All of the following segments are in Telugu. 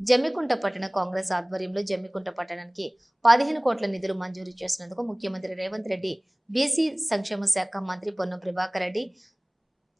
జమ్మికుంట పట్టణ కాంగ్రెస్ ఆధ్వర్యంలో జమ్మికుంట పట్టణానికి పదిహేను కోట్ల నిధులు మంజూరు చేసినందుకు ముఖ్యమంత్రి రేవంత్ రెడ్డి బీసీ సంక్షేమ శాఖ మంత్రి పొన్నం ప్రభాకర్ రెడ్డి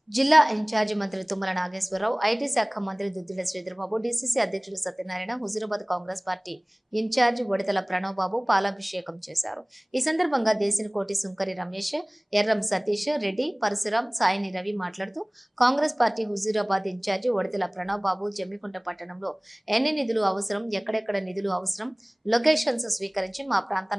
జిల్లా ఇన్ఛార్జి మంత్రి తుమ్మల నాగేశ్వరరావు ఐటీ శాఖ మంత్రి దుద్దిల శ్రీధర్బాబు డీసీసీ అధ్యక్షుడు సత్యనారాయణ హుజూరాబాద్ కాంగ్రెస్ పార్టీ ఇన్ఛార్జి ఒడితల ప్రణవ్ బాబు పాలాభిషేకం చేశారు. ఈ సందర్భంగా దేశినకోటి సుంకరి రమేష్ ఎర్రం సతీష్ రెడ్డి పరశురాం సాయిని రవి మాట్లాడుతూ కాంగ్రెస్ పార్టీ హుజూరాబాద్ ఇన్ఛార్జి ఒడితల ప్రణవ్ బాబు జమ్మికుంట పట్టణంలో ఎన్ని నిధులు అవసరం ఎక్కడెక్కడ నిధులు అవసరం లొకేషన్స్ స్వీకరించి మా ప్రాంత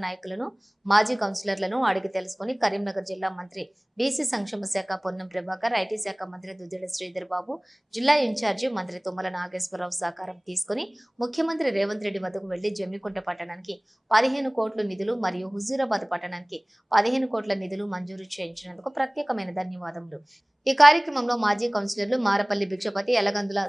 నాయకులను మాజీ కౌన్సిలర్లను అడిగి తెలుసుకుని కరీంనగర్ జిల్లా మంత్రి బీసీ సంక్షేమ శాఖ పొన్నం ప్రభాకర్ ఐటీ శాఖ మంత్రి దుద్దిడ శ్రీధర్ బాబు జిల్లా ఇన్ఛార్జి మంత్రి తుమ్మల నాగేశ్వరరావు సహకారం తీసుకుని ముఖ్యమంత్రి రేవంత్ రెడ్డి వద్దకు వెళ్ళి జమ్మికుంట పట్టణానికి పదిహేను కోట్ల నిధులు మరియు హుజూరాబాద్ పట్టణానికి పదిహేను కోట్ల నిధులు మంజూరు చేయించినందుకు ప్రత్యేకమైన ధన్యవాదములు. ఈ కార్యక్రమంలో మాజీ కౌన్సిలర్లు మారపల్లి భిక్షపతి ఎలగందుల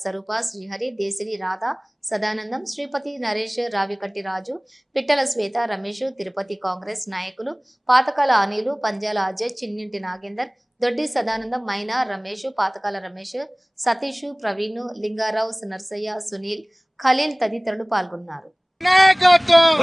స్వరూప శ్రీహరి దేశిని రాధ సదానందం శ్రీపతి నరేష్ రావికట్టి రాజు పిట్టల శ్వేత రమేష్ తిరుపతి కాంగ్రెస్ నాయకులు పాతకాల అనిలు పంజాల అజయ్ చిన్నింటి నాగేందర్ దొడ్డి సదానందం మైనా రమేష్ పాతకాల రమేష్ సతీష్ ప్రవీణ్ లింగారావు నర్సయ్య సునీల్ ఖలీల్ తదితరులు పాల్గొన్నారు. నాయకత్వం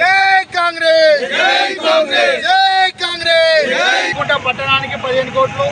జై కాంగ్రెస్! జై కాంగ్రెస్! జై కాంగ్రెస్! కుంట పట్టణానికి పదిహేను కోట్లు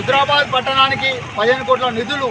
హుద్రాబాద్ పట్టణానికి పదిహేను కోట్ల నిధులు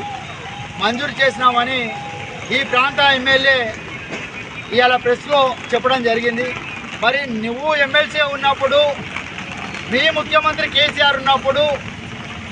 మంజూరు చేసినామని ఈ ప్రాంత ఎమ్మెల్యే ఇవాళ ప్రెస్లో చెప్పడం జరిగింది. మరి నువ్వు ఎమ్మెల్సీ ఉన్నప్పుడు మీ ముఖ్యమంత్రి కేసీఆర్ ఉన్నప్పుడు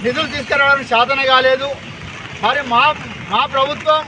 నిధులు తీసుకురావడం సాధన కాలేదు. మరి మా మా ప్రభుత్వం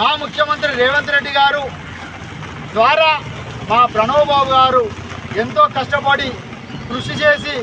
మా ముఖ్యమంత్రి రేవంత్ రెడ్డి గారు ద్వారా మా ప్రణవ్ బాబు గారు ఎంతో కష్టపడి కృషి చేసి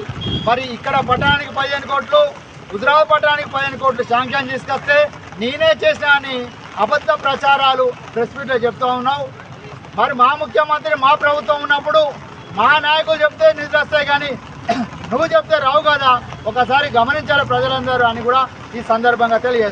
మరి ఇక్కడ పట్టణానికి పదిహేను కోట్లు గుజరాత్ పట్టణానికి పదిహేను కోట్లు శాంక్షన్ తీసుకొస్తే నేనే చేసిన అని అబద్ధ ప్రచారాలు ప్రెస్ మీట్లో చెప్తూ ఉన్నావు. మరి మా ముఖ్యమంత్రి మా ప్రభుత్వం ఉన్నప్పుడు మా నాయకులు చెప్తే నిధులు వస్తాయి కానీ నువ్వు చెప్తే రావు కదా. ఒకసారి గమనించాలి ప్రజలందరూ అని కూడా ఈ సందర్భంగా తెలియజేస్తాను